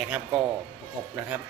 นะครับก็ประกบนะครับ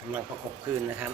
กำลังประกบคืนนะครับ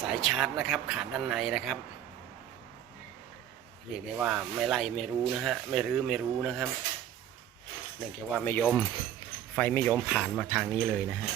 สายชาร์จนะครับ ขาดด้านในนะครับ เรียกได้ว่าไม่ไล่ไม่รู้นะฮะไม่รื้อไม่รู้นะครับเนื่องจากว่าไม่ยอมไฟไม่ยอมผ่านมาทางนี้เลยนะฮะ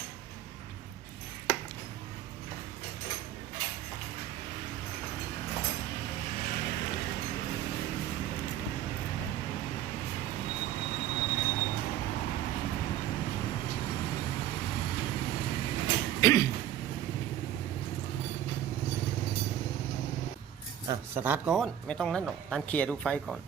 อะสตาร์ทก่อน ไม่ต้องนั่นหรอกตันเคลียร์ดูไฟก่อน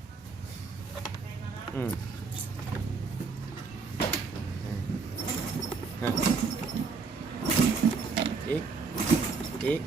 อืมอืมอะอีก อีก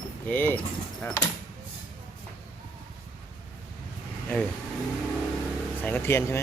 โอเคอะเออ ใส่กระเทียนใช่ไหม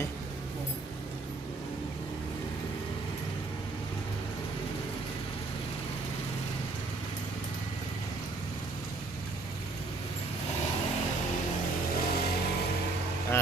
อ่า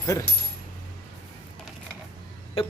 ฮึด อึ๊บ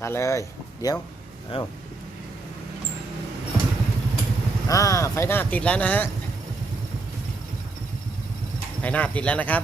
มาเลย เดี๋ยว เอาอ่า ไฟหน้าติดแล้วนะฮะ ไฟหน้าติดแล้วนะครับ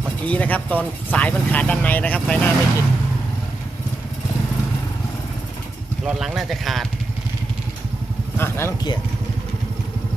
เมื่อกี้นะครับ ตอนสายมันขาดด้านในนะครับ ไฟหน้าไม่ติด หลอดหลังน่าจะขาด อะนั่นต้องเคลียร์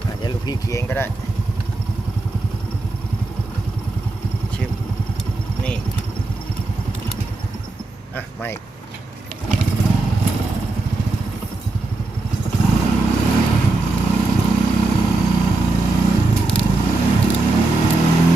อะเดี๋ยวลูกพี่เคลียร์เองก็ได้ ชิมนี่ อะไม่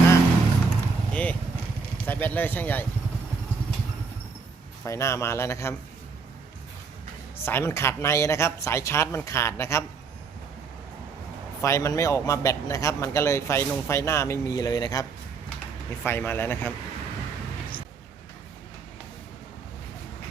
อะเอ๊ใส่แบตเลยช่างใหญ่ ไฟหน้ามาแล้วนะครับ สายมันขาดในนะครับ สายชาร์จมันขาดนะครับ ไฟมันไม่ออกมาแบตนะครับ มันก็เลยไฟนงไฟหน้าไม่มีเลยนะครับมีไฟมาแล้วนะครับ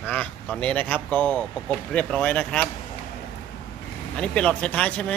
อะตอนนี้นะครับก็ประกบเรียบร้อยนะครับ อันนี้เป็นหลอดไฟท้ายใช่ไหม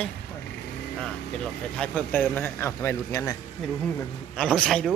อ่าเป็นหลอดไฟท้ายเพิ่มเติมนะฮะอ้าวทำไมหลุดงั้นนะไม่รู้เหมือนกันอะลองใส่ดู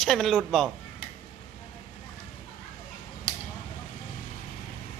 ใช่มันหลุดเปล่า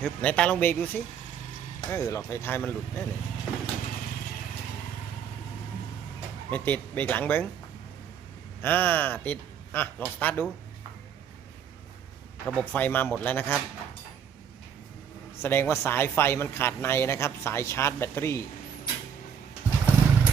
ฮึบไหนตาลองเบรกดูสิเออหลอดไฟท้ายมันหลุดแน่เลยไม่ติดเบรกหลังเบิ้งอ่าติดอะลองสตาร์ทดู ระบบไฟมาหมดแล้วนะครับ แสดงว่าสายไฟมันขาดในนะครับ สายชาร์จแบตเตอรี่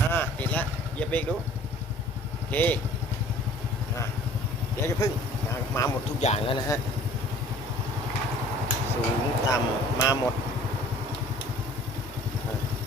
อ่าติดแล้วเหยียบเบรกดูโอเคอะเดี๋ยวจะพึ่งมามาหมดทุกอย่างแล้วนะฮะสูงต่ำมาหมด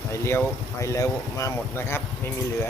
ไฟเลี้ยวไฟเร็วมาหมดนะครับ ไม่มีเหลือ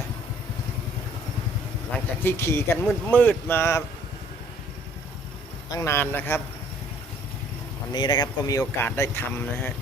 หลังจากที่ขี่กันมืดมืดๆมา ตั้งนานนะครับ วันนี้นะครับก็มีโอกาสได้ทำนะฮะ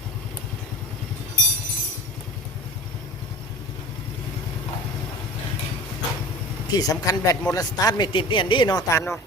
ที่สำคัญแบตหมดแล้วสตาร์ทไม่ติดเนี่ยดีเนาะตาลเนาะ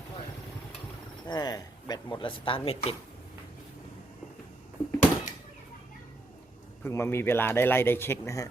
แหมแบตหมดแล้วสตาร์ทไม่ติดเพิ่งมามีเวลาได้ไล่ได้เช็คนะฮะ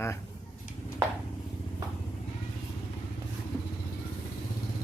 อะ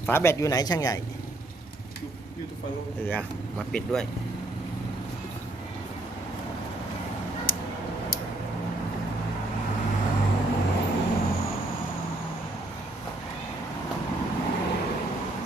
ฝาแบตอยู่ไหนช่างใหญ่เออะมาปิดด้วย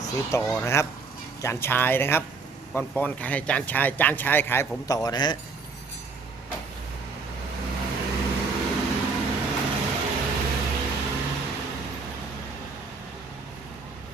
ซื้อต่อนะครับ จานชายนะครับปอนปอนขายจานชาย จานชายขายผมต่อนะฮะ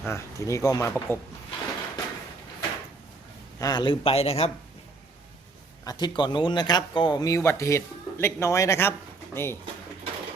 อะทีนี้ก็มาประกบอ่าลืมไปนะครับ อาทิตย์ก่อนนู้นนะครับ ก็มีอุบัติเหตุเล็กน้อยนะครับ นี่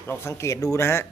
ลองสังเกตดูนะฮะ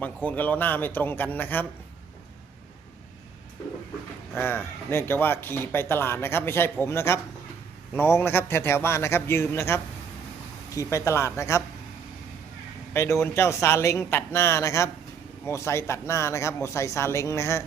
บางคนก็ล้อหน้าไม่ตรงกันนะครับอ่าเนื่องจากว่าขี่ไปตลาดนะครับ ไม่ใช่ผมนะครับ น้องนะครับ แถวแถวๆบ้านนะครับ ยืมนะครับ ขี่ไปตลาดนะครับ ไปโดนเจ้าซาเล้งตัดหน้านะครับ โมไซค์ตัดหน้านะครับ โมไซค์ซาเล้งนะฮะ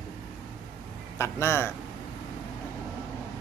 ตัดหน้า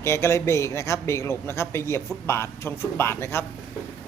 แกก็เลยเบรกนะครับ เบรกหลบนะครับ ไปเหยียบฟุตบาท ชนฟุตบาทนะครับ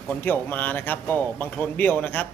คนที่ออกมานะครับ ก็บางโคลนเบี้ยวนะครับ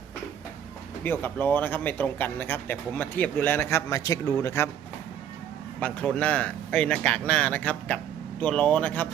เบี้ยวกับล้อนะครับ ไม่ตรงกันนะครับ แต่ผมมาเทียบดูแล้วนะครับ มาเช็คดูนะครับ บางโคลนหน้า เอ้ย หน้ากากหน้านะครับ กับตัวล้อนะครับ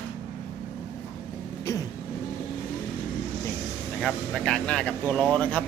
นี่นะครับ หน้ากากหน้ากับตัวล้อนะครับ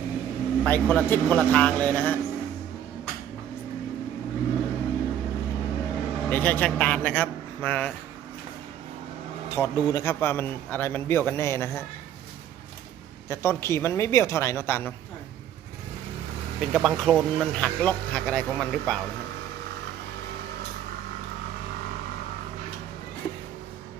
ไปคนละทิศคนละทางเลยนะฮะ เดี๋ยวใช้ช่างตาลนะครับ มาถอดดูนะครับว่ามันอะไรมันเบี้ยวกันแน่นะฮะแต่ตอนขี่มันไม่เบี้ยวเท่าไหร่เนอะตาลเนาะใช่เป็นกระบังโคลนมันหักล็อกหักอะไรของมันหรือเปล่านะฮะ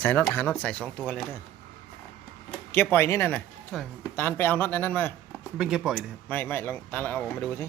ใส่น็อตหาน็อตใส่สองตัวเลยเด้อเกียร์ปล่อยนี่นั่นน่ะใช่ครับตาลไปเอาน็อตอันนั้นมามันเป็นเกียร์ปล่อยเลยครับไม่ไม่ลองตาลองเอาออกมาดูสิ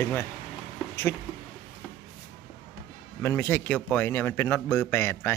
ดึงมาชุด มันไม่ใช่เกียวปล่อยเนี่ย มันเป็นน็อตเบอร์แปดไป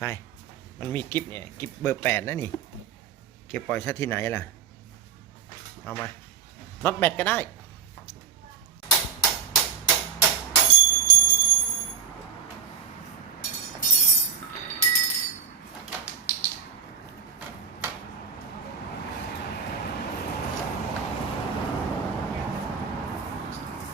ไป มันมีกิฟเนี่ย กิฟเบอร์แปดนะนี่ เกียวปล่อยซะที่ไหนล่ะ เอามา น็อตแบตก็ได้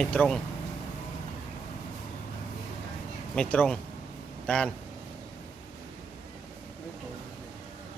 ไม่ตรง ไม่ตรงตาล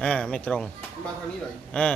อ่าไม่ตรง มาทางนี้หน่อยอ่า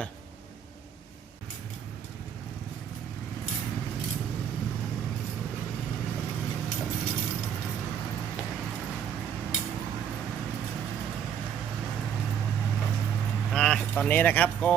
อ่าตอนนี้นะครับก็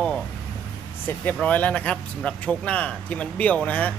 เสร็จเรียบร้อยแล้วนะครับสำหรับโชคหน้าที่มันเบี้ยวนะฮะ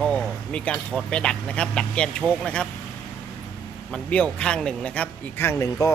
ก็มีการถอดไปดัดนะครับ ดัดแกนโชคนะครับ มันเบี้ยวข้างหนึ่งนะครับ อีกข้างหนึ่งก็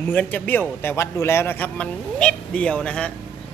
เหมือนจะเบี้ยวแต่วัดดูแล้วนะครับ มันนิดเดียวนะฮะ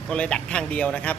ก็เลยดัดข้างเดียวนะครับ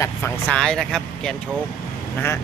ดัดฝั่งซ้ายนะครับ แกนโชคนะฮะ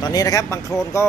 ตอนนี้นะครับบางโครนก็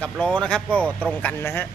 กับล้อนะครับ ก็ตรงกันนะฮะ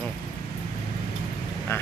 อืมอะ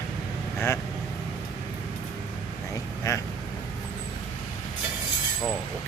นะฮะไหนอะ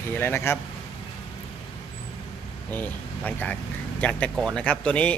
ก็โอเคแล้วนะครับ นี่หลังจากจากแต่ก่อนนะครับ ตัวนี้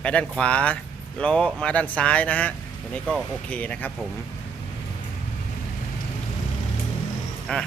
ไปด้านขวาล้อมาด้านซ้ายนะฮะตัวนี้ก็โอเคนะครับผมอะ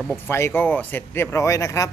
ระบบไฟก็เสร็จเรียบร้อยนะครับ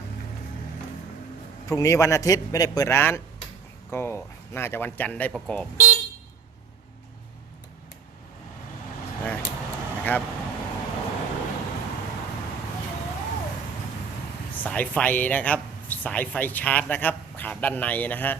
พรุ่งนี้วันอาทิตย์ไม่ได้เปิดร้าน ก็น่าจะวันจันทร์ได้ประกอบอะนะครับ สายไฟนะครับ สายไฟชาร์จนะครับ ขาดด้านในนะฮะ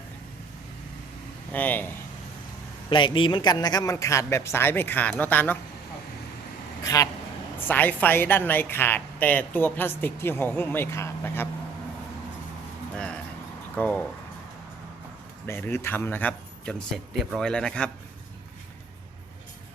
แหมแปลกดีเหมือนกันนะครับ มันขาดแบบสายไม่ขาดเนาะตาเนาะขาดสายไฟด้านในขาด แต่ตัวพลาสติกที่ห่อหุ้มไม่ขาดนะครับอ่าก็ได้รื้อทำนะครับ จนเสร็จเรียบร้อยแล้วนะครับ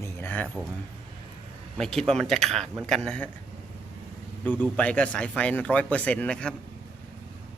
นี่นะฮะผมไม่คิดว่ามันจะขาดเหมือนกันนะฮะ ดูดูไปก็สายไฟร้อยเปอร์เซ็นต์นะครับ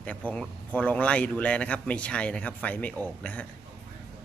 แต่พอพอลองไล่ดูแลนะครับ ไม่ใช่นะครับ ไฟไม่ออกนะฮะ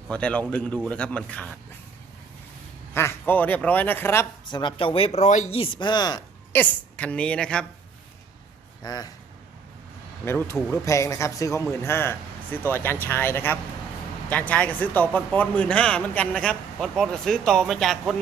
พอแต่ลองดึงดูนะครับมันขาดอะก็เรียบร้อยนะครับสำหรับเจ้าเวฟร้อยยี่สิบห้าเอสคันนี้นะครับอ่าไม่รู้ถูกหรือแพงนะครับ ซื้อเขาหมื่นห้าซื้อต่ออาจารย์ชายนะครับอาจารย์ชายก็ซื้อต่อปอนปอนหมื่นห้าเหมือนกันนะครับปอนปอนก็ซื้อต่อมาจากคน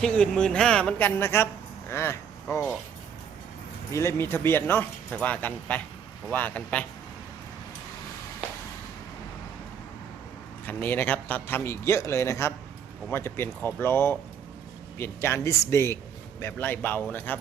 ที่อื่นหมื่นห้าเหมือนกันนะครับอ่าก็ มีเล่มมีทะเบียนเนาะไปว่ากันไปว่ากันไปคันนี้นะครับทำทำอีกเยอะเลยนะครับ ผมว่าจะเปลี่ยนขอบล้อ เปลี่ยนจานดิสเบรกแบบไล่เบานะครับ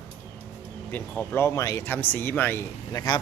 เปลี่ยนขอบล้อใหม่ทำสีใหม่นะครับ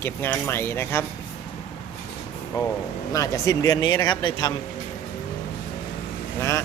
เก็บงานใหม่นะครับก็น่าจะสิ้นเดือนนี้นะครับได้ทำนะฮะ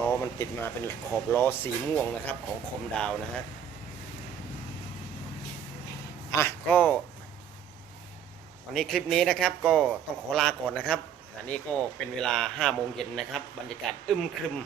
ล้อมันติดมาเป็นขอบล้อสีม่วงนะครับ ของคมดาวนะฮะ อะก็วันนี้คลิปนี้นะครับก็ต้องขอลาก่อนนะครับอันนี้ก็เป็นเวลา5โมงเย็นนะครับ บรรยากาศอึมครึม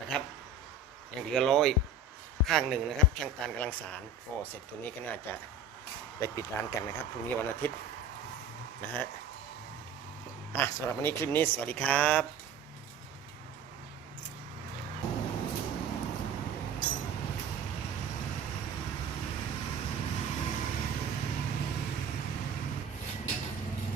นะครับยังเหลือล้ออีกข้างหนึ่งนะครับ ช่างตาลกำลังสารโอ้เสร็จตัวนี้ก็น่าจะได้ปิดร้านกันนะครับพรุ่งนี้วันอาทิตย์นะฮะอะสำหรับวันนี้คลิปนี้สวัสดีครับ